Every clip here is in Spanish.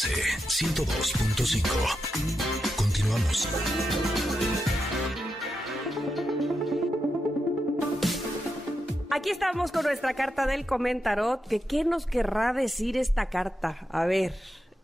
MBS 102.5. Continuamos. Aquí estamos con nuestra carta del comentarot. Que, ¿Qué nos querrá decir esta carta? A ver,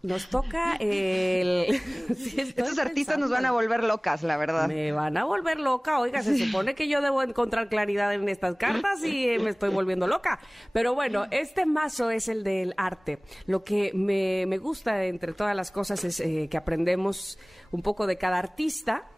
nos toca el... Sí, Estos artistas nos van a volver locas, la verdad. Me van a volver loca. Oiga, se supone que yo debo encontrar claridad en estas cartas y eh, me estoy volviendo loca. Pero bueno, este mazo es el del arte. Lo que me, me gusta entre todas las cosas es eh, que aprendemos un poco de cada artista.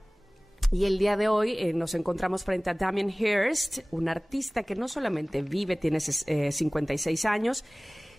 Y el día de hoy eh, nos encontramos frente a Damien Hirst, un artista que no solamente vive, tiene eh, 56 años,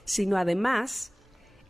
sino además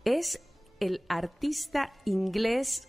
es el artista inglés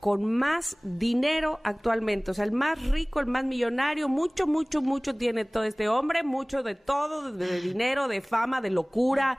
con más dinero actualmente, o sea, el más rico, el más millonario, mucho, mucho, mucho tiene todo este hombre, mucho de todo, de, dinero, de fama, de locura.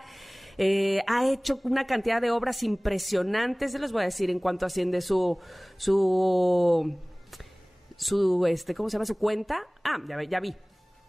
Eh, ha hecho una cantidad de obras impresionantes, se los voy a decir en cuanto asciende su su su este, ¿cómo se llama? su cuenta. Ah, ya, ya vi.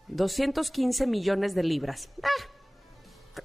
215 millones de libras. Ah,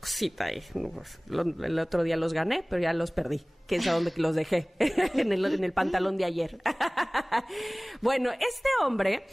cosita ahí. Pues, el otro día los gané, pero ya los perdí. ¿Quién sabe dónde los dejé? en, el, en, el, pantalón de ayer. bueno, este hombre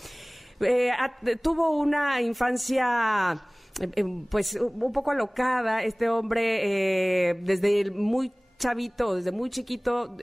eh, tuvo una infancia eh, pues un poco alocada. Este hombre, eh, desde muy chavito, desde muy chiquito,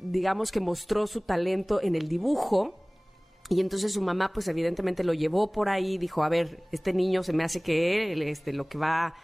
digamos que mostró su talento en el dibujo. Y entonces su mamá, pues evidentemente lo llevó por ahí, dijo, a ver, este niño se me hace que este, lo que va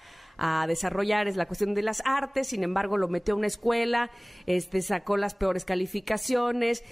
a desarrollar es la cuestión de las artes, sin embargo lo metió a una escuela, este, sacó las peores calificaciones.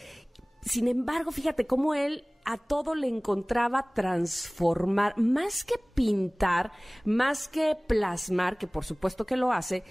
Sin embargo, fíjate cómo él a todo le encontraba transformar, más que pintar, más que plasmar, que por supuesto que lo hace,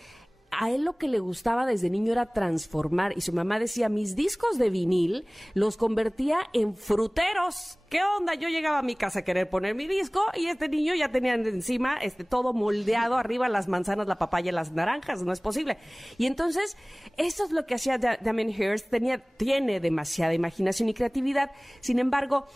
a él lo que le gustaba desde niño era transformar y su mamá decía, mis discos de vinil los convertía en fruteros. ¿Qué onda? Yo llegaba a mi casa a querer poner mi disco y este niño ya tenía encima este todo moldeado arriba las manzanas, la papaya, las naranjas, no es posible. Y entonces, eso es lo que hacía Damien Hirst, tenía tiene demasiada imaginación y creatividad. Sin embargo,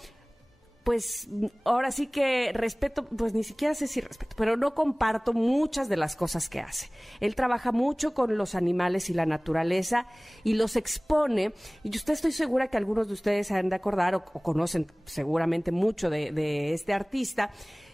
pues ahora sí que respeto, pues ni siquiera sé si respeto, pero no comparto muchas de las cosas que hace. Él trabaja mucho con los animales y la naturaleza y los expone. Y usted estoy segura que algunos de ustedes han de acordar o, conocen seguramente mucho de, este artista,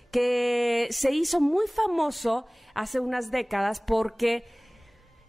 que se hizo muy famoso hace unas décadas porque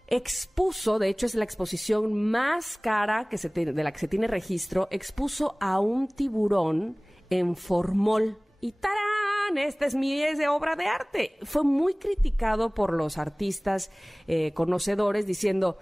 expuso, de hecho es la exposición más cara que se de la que se tiene registro, expuso a un tiburón en formol. Y ¡tarán! Esta es mi es de obra de arte. Fue muy criticado por los artistas eh, conocedores diciendo,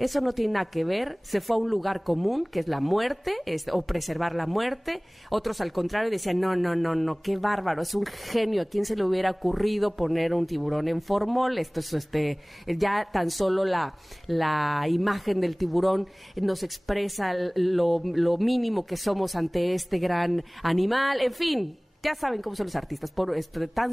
eso no tiene nada que ver, se fue a un lugar común, que es la muerte, es, o preservar la muerte. Otros al contrario decían, no, no, no, no, qué bárbaro, es un genio, ¿a quién se le hubiera ocurrido poner un tiburón en formol? Esto es, este, ya tan solo la, la imagen del tiburón nos expresa lo, lo mínimo que somos ante este gran animal, en fin, ya saben cómo son los artistas, por este, tan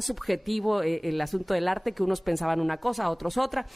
subjetivo eh, el asunto del arte que unos pensaban una cosa, otros otra.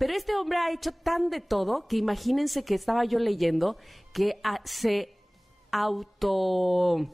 Pero este hombre ha hecho tan de todo que imagínense que estaba yo leyendo que a, se auto...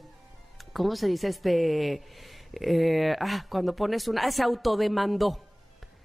¿Cómo se dice este? Eh, ah, cuando pones una... se autodemandó.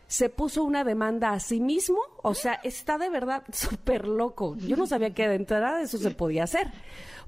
Se puso una demanda a sí mismo. O sea, está de verdad súper loco. Yo no sabía que de entrada eso se podía hacer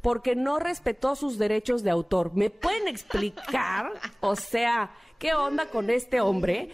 porque no respetó sus derechos de autor. ¿Me pueden explicar? O sea, ¿qué onda con este hombre?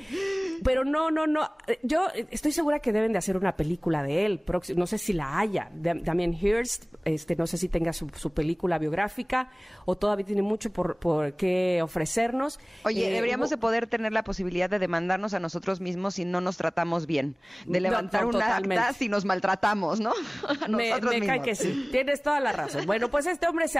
Pero no, no, no. Yo estoy segura que deben de hacer una película de él. No sé si la haya. Damien Hirst, este, no sé si tenga su, su película biográfica o todavía tiene mucho por, por qué ofrecernos. Oye, eh, deberíamos de poder tener la posibilidad de demandarnos a nosotros mismos si no nos tratamos bien. De levantar no, no, una acta si nos maltratamos, ¿no? A me, me cae que sí. Tienes toda la razón. Bueno, pues este hombre se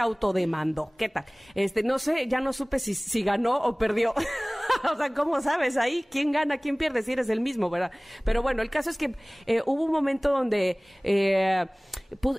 autodemandó. ¿Qué tal? Este, no sé, ya no supe si, si ganó o perdió. o sea, ¿cómo sabes ahí quién gana, quién pierde si eres el mismo, verdad? Pero bueno, el caso es que eh, hubo un momento donde eh,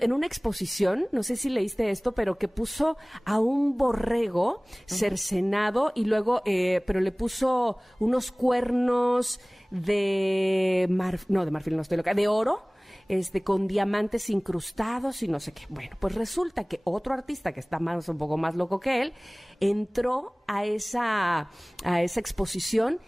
en una exposición, no sé si leíste esto, pero que puso a un borrego cercenado y luego, eh, pero le puso unos cuernos de marfil, no, de marfil no estoy loca, de oro este, con diamantes incrustados y no sé qué. Bueno, pues resulta que otro artista que está más, un poco más loco que él, entró a esa, a esa exposición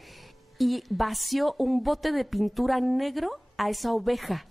y vació un bote de pintura negro a esa oveja.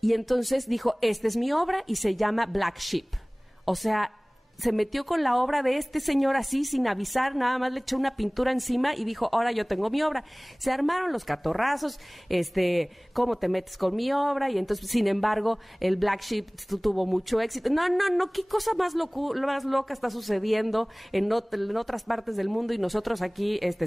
Y entonces dijo, esta es mi obra y se llama Black Sheep. O sea, se metió con la obra de este señor así, sin avisar, nada más le echó una pintura encima y dijo, ahora yo tengo mi obra. Se armaron los catorrazos, este, ¿cómo te metes con mi obra? Y entonces, sin embargo, el Black Sheep tuvo mucho éxito. No, no, no, qué cosa más, locu más loca está sucediendo en, otras partes del mundo y nosotros aquí, este,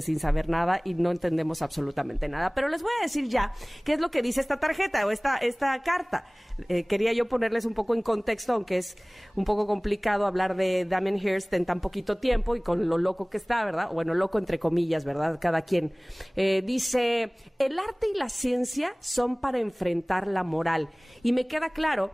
sin saber nada y no entendemos absolutamente nada. Pero les voy a decir ya qué es lo que dice esta tarjeta o esta, esta carta. Eh, quería yo ponerles un poco en contexto, aunque es un poco complicado hablar de Damien Hirst en tan poquito tiempo y con lo loco que está, ¿verdad? Bueno, loco entre comillas, ¿verdad? Cada quien. Eh, dice, el arte y la ciencia son para enfrentar la moral. Y me queda claro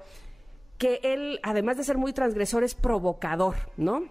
que él, además de ser muy transgresor, es provocador, ¿no?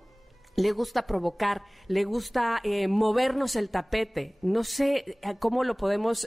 le gusta provocar, le gusta eh, movernos el tapete. No sé eh, cómo lo podemos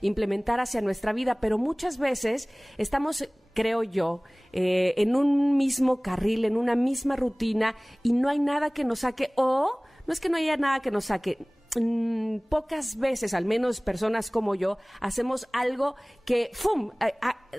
implementar hacia nuestra vida, pero muchas veces estamos, creo yo, en un mismo carril, en una misma rutina y no hay nada que nos saque o no es que no haya nada que nos saque, Mm, pocas veces, al menos personas como yo, hacemos algo que, ¡fum!,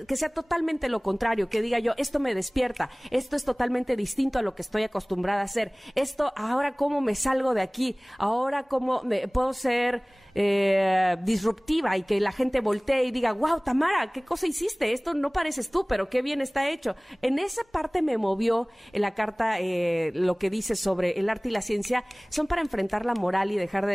que sea totalmente lo contrario, que diga yo, esto me despierta, esto es totalmente distinto a lo que estoy acostumbrada a hacer, esto, ahora cómo me salgo de aquí, ahora cómo me, puedo ser eh, disruptiva y que la gente voltee y diga, wow, Tamara, ¿qué cosa hiciste? Esto no pareces tú, pero qué bien está hecho. En esa parte me movió en la carta eh, lo que dice sobre el arte y la ciencia, son para enfrentar la moral y dejar de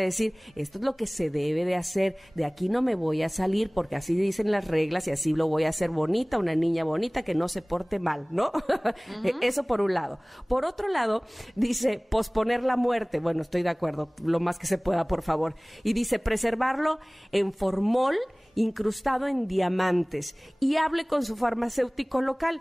decir, esto es lo que se debe de hacer, de aquí no me voy a salir porque así dicen las reglas y así lo voy a hacer bonita, una niña bonita que no se porte mal, ¿no? Eso por un lado. Por otro lado, dice posponer la muerte. Bueno, estoy de acuerdo, lo más que se pueda, por favor. Y dice preservarlo en formol incrustado en diamantes y hable con su farmacéutico local.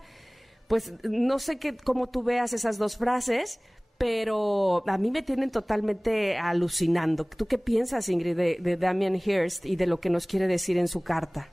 Pues no sé qué, cómo tú veas esas dos frases, pero a mí me tienen totalmente alucinando. ¿Tú qué piensas, Ingrid, de, de Damien Hirst y de lo que nos quiere decir en su carta?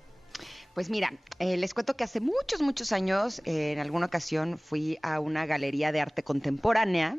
Pues mira, eh, les cuento que hace muchos, muchos años, eh, en alguna ocasión fui a una galería de arte contemporánea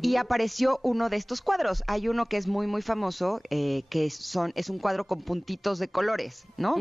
y apareció uno de estos cuadros. Hay uno que es muy, muy famoso, eh, que son, es un cuadro con puntitos de colores, ¿no?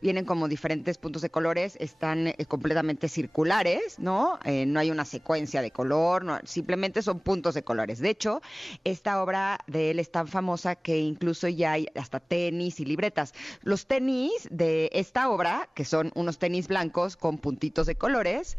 vienen como diferentes puntos de colores, están completamente circulares, ¿no? no hay una secuencia de color, no, simplemente son puntos de colores. De hecho, esta obra de él es tan famosa que incluso ya hay hasta tenis y libretas. Los tenis de esta obra, que son unos tenis blancos con puntitos de colores,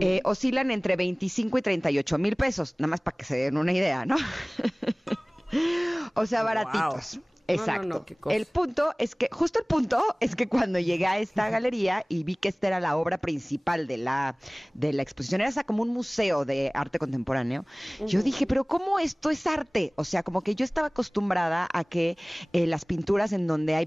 eh, oscilan entre 25 y 38 mil pesos, nada más para que se den una idea, ¿no? o sea, baratitos. Exacto. el punto es que, justo el punto es que cuando llegué a esta galería y vi que esta era la obra principal de la, de la exposición, era como un museo de arte contemporáneo, yo dije, pero ¿cómo esto es arte? O sea, como que yo estaba acostumbrada a que eh, las pinturas en donde hay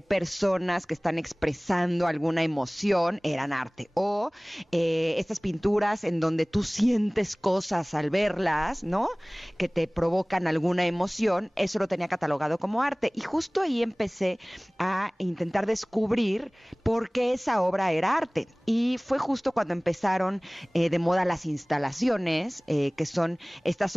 personas que están expresando alguna emoción eran arte. O eh, estas pinturas en donde tú sientes cosas al verlas, ¿no? Que te provocan alguna emoción, eso lo tenía catalogado como arte. Y justo ahí empecé a intentar descubrir por qué esa obra era arte. Y fue justo cuando empezaron eh, de moda las instalaciones, eh, que son estas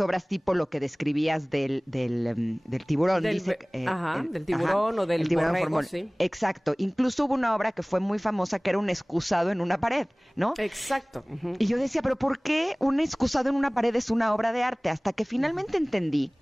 obras tipo lo que describías del, del, mm, tiburón. Del, eh, ajá, del tiburón o del tiburón sí. Exacto. Incluso hubo una obra que fue muy famosa que era un excusado en una pared, ¿no? Exacto. Y yo decía, pero ¿por qué un excusado en una pared es una obra de arte? Hasta que finalmente entendí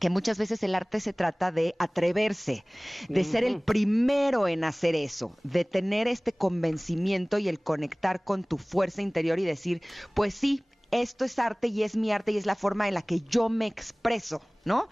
que muchas veces el arte se trata de atreverse, de ser el primero en hacer eso, de tener este convencimiento y el conectar con tu fuerza interior y decir, pues sí, esto es arte y es mi arte y es la forma en la que yo me expreso. ¿no?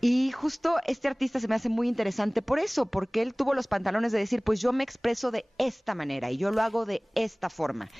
Y justo este artista se me hace muy interesante por eso, porque él tuvo los pantalones de decir, pues yo me expreso de esta manera y yo lo hago de esta forma.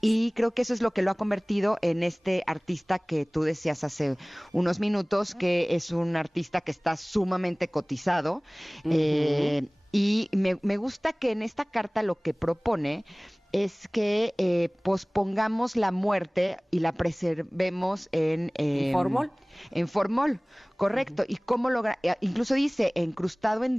Y creo que eso es lo que lo ha convertido en este artista que tú decías hace unos minutos, que es un artista que está sumamente cotizado. Eh, y me, me gusta que en esta carta lo que propone es que eh, pospongamos la muerte y la preservemos en... ¿En formol? En formol, correcto. ¿Y cómo logra? Eh, incluso dice encrustado en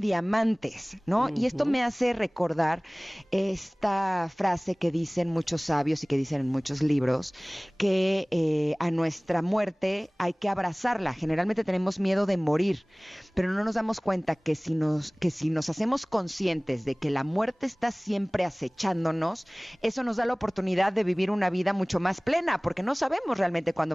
diamantes, ¿no? Y esto me hace recordar esta frase que dicen muchos sabios y que dicen en muchos libros, que eh, a nuestra muerte hay que abrazarla. Generalmente tenemos miedo de morir, pero no nos damos cuenta que si nos, que si nos hacemos conscientes de que la muerte está siempre acechándonos, eso nos da la oportunidad de vivir una vida mucho más plena, porque no sabemos realmente cuándo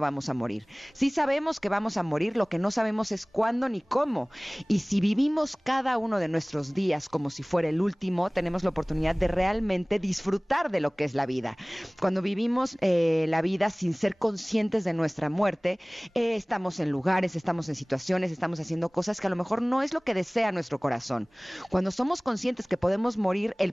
vamos a morir. Sí sabemos que vamos a morir, lo que no sabemos es cuándo ni cómo. Y si vivimos cada uno de nuestros días como si fuera el último, tenemos la oportunidad de realmente disfrutar de lo que es la vida. Cuando vivimos eh, la vida sin ser conscientes de nuestra muerte, eh, estamos en lugares, estamos en situaciones, estamos haciendo cosas que a lo mejor no es lo que desea nuestro corazón. Cuando somos conscientes que podemos morir el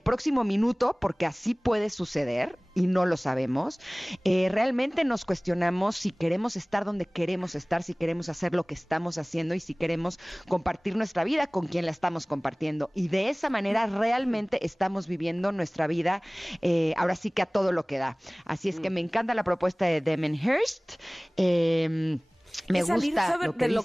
próximo minuto, porque así puede suceder, y no lo sabemos, eh, realmente nos cuestionamos si queremos estar donde queremos estar, si queremos hacer lo que estamos haciendo y si queremos compartir nuestra vida con quien la estamos compartiendo. Y de esa manera realmente estamos viviendo nuestra vida, eh, ahora sí que a todo lo que da. Así es que mm. me encanta la propuesta de Demenhurst. Eh, me salir gusta lo que de lo ¿eh?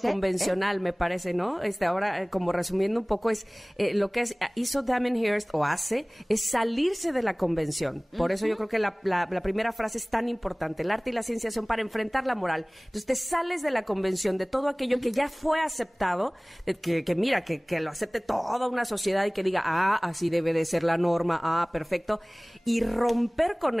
convencional, me parece, ¿no? Este, ahora, eh, como resumiendo un poco, es eh, lo que es, hizo Hearst o hace, es salirse de la convención. Por eso yo creo que la, la, primera frase es tan importante. El arte y la ciencia son para enfrentar la moral. Entonces te sales de la convención, de todo aquello que ya fue aceptado, que, que mira, que, que lo acepte toda una sociedad y que diga, ah, así debe de ser la norma, ah, perfecto. Y romper con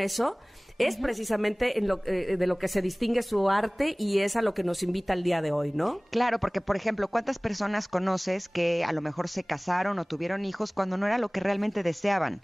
eso es precisamente en lo, eh, de lo que se distingue su arte y es a lo que nos invita el día de hoy, ¿no? Claro, porque por ejemplo, ¿cuántas personas conoces que a lo mejor se casaron o tuvieron hijos cuando no era lo que realmente deseaban?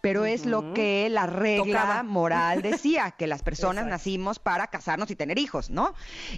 Pero es lo que la regla moral decía, que las personas nacimos para casarnos y tener hijos, ¿no?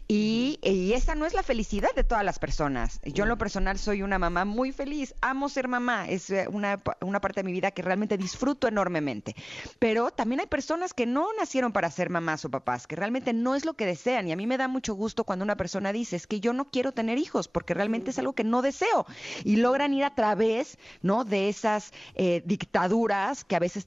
Y, y, esa no es la felicidad de todas las personas. Yo en lo personal soy una mamá muy feliz, amo ser mamá, es eh, una, una parte de mi vida que realmente disfruto enormemente. Pero también hay personas que no nacieron para ser mamás o papás, que realmente no es lo que desean. Y a mí me da mucho gusto cuando una persona dice, es que yo no quiero tener hijos, porque realmente es algo que no deseo. Y logran ir a través, ¿no? De esas eh, dictaduras que a veces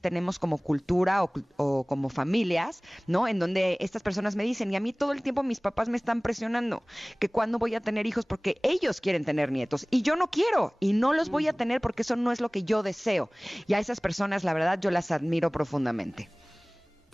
tenemos como cultura o, o, como familias, ¿no? En donde estas personas me dicen, y a mí todo el tiempo mis papás me están presionando, que cuando voy a tener hijos, porque ellos quieren tener nietos, y yo no quiero, y no los voy a tener porque eso no es lo que yo deseo. Y a esas personas, la verdad, yo las admiro profundamente.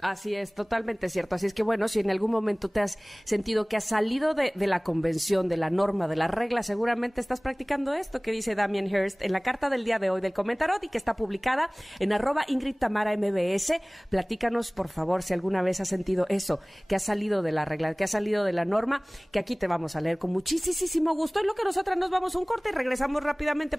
Así es, totalmente cierto. Así es que bueno, si en algún momento te has sentido que has salido de, la convención, de la norma, de la regla, seguramente estás practicando esto que dice Damien Hirst en la carta del día de hoy del Comentarot y que está publicada en arroba Ingrid Tamara MBS. Platícanos, por favor, si alguna vez has sentido eso, que has salido de la regla, que has salido de la norma, que aquí te vamos a leer con muchísimo gusto. En lo que nosotras nos vamos a un corte y regresamos rápidamente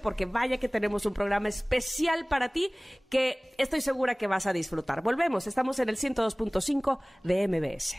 porque vaya que tenemos un programa especial para ti que estoy segura que vas a disfrutar. Volvemos, estamos en el 102.5 de MBS.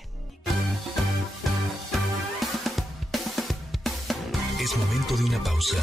Es momento de una pausa.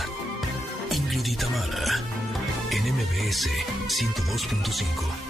Ingrid y Tamara, en MBS 102.5.